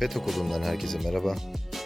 Pet Okulu'ndan herkese merhaba.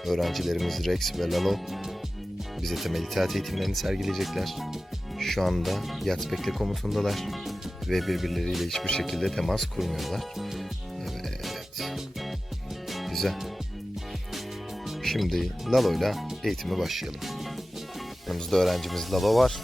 Öğrencilerimiz Rex ve Lalo bize temel itaat eğitimlerini sergileyecekler. Şu anda yat bekle komutundalar ve birbirleriyle hiçbir şekilde temas kurmuyorlar. Evet. Güzel. Şimdi Lalo'yla eğitime başlayalım. Yanımızda öğrencimiz Lalo var.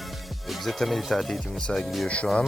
Ve bize temel itaat eğitimini sergiliyor şu an.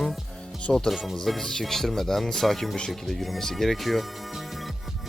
Sol tarafımızda bizi çekiştirmeden sakin bir şekilde yürümesi gerekiyor.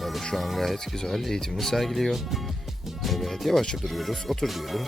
Lalo şu an gayet güzel eğitimini sergiliyor. Evet yavaşça duruyoruz. Otur diyelim.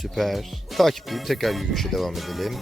Süper. Takipleyip tekrar yürüyüşe devam edelim.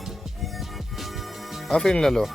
Aferin Lalo.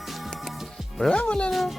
Bravo Lalo.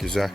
Güzel.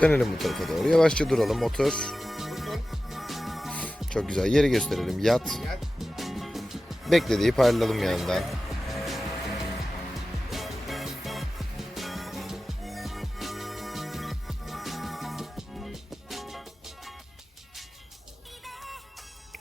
Dönelim bu tarafa doğru. Yavaşça duralım. Otur. Çok güzel. Yeri gösterelim. Yat. Bekle deyip ayrılalım yanından.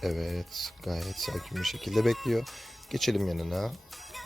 Evet. Gayet sakin bir şekilde bekliyor. Geçelim yanına.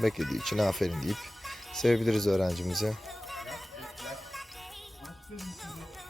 Beklediği için aferin deyip sevebiliriz öğrencimizi.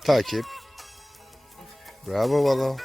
Takip. Bravo Valo.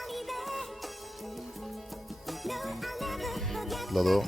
Lalo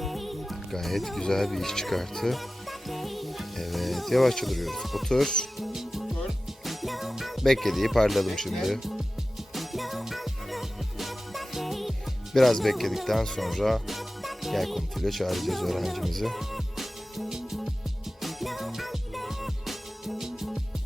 gayet güzel bir iş çıkarttı. Evet yavaşça duruyoruz. Otur. Beklediği parladım şimdi. Biraz bekledikten sonra gel komutuyla çağıracağız öğrencimizi.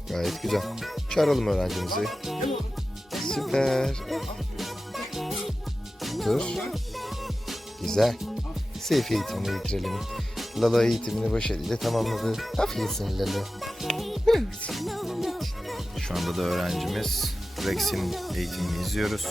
Gayet güzel. Çağıralım öğrencimizi. Süper. Dur. Güzel. Seyfi eğitimini bitirelim. Lala eğitimini başarıyla tamamladı. Sana Lala. Şu anda da öğrencimiz Rex'in eğitimini izliyoruz.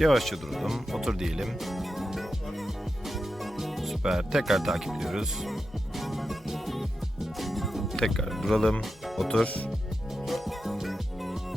Yavaşça duralım. Otur diyelim. Süper. Tekrar takip ediyoruz. Tekrar duralım. Otur.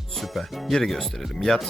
Süper. Yeri gösterelim. Yat.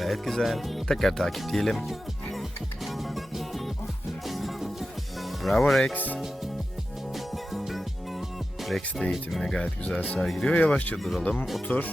Gayet güzel. Tekrar takip diyelim. Bravo Rex. Rex de eğitimini gayet güzel sergiliyor. Yavaşça duralım. Otur.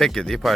Bekle deyip.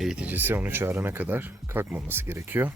Eğiticisi onu çağırana kadar kalkmaması gerekiyor.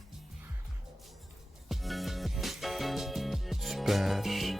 Süper.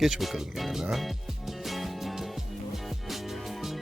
Geç bakalım yanına.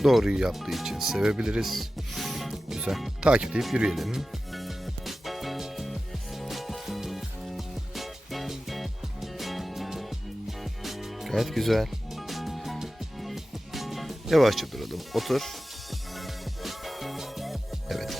Doğruyu yaptığı için sevebiliriz. Güzel. Takipleyip yürüyelim. Gayet güzel. Yavaşça duralım. Otur.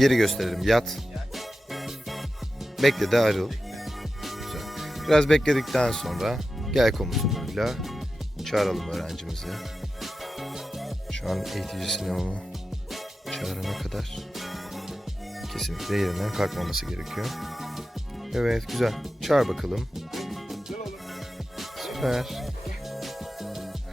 Yeri gösterelim. Yat. Bekle de ayrıl. Güzel. Biraz bekledikten sonra gel komutuyla çağıralım öğrencimizi. Şu an eğiticisine onu çağırana kadar kesinlikle yerinden kalkmaması gerekiyor. Evet güzel. Çağır bakalım. Süper.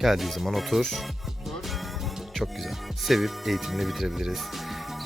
Geldiği zaman otur. Çok güzel. Sevip eğitimini bitirebiliriz.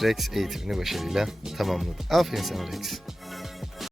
Rex eğitimini başarıyla tamamladı. Aferin sana Rex.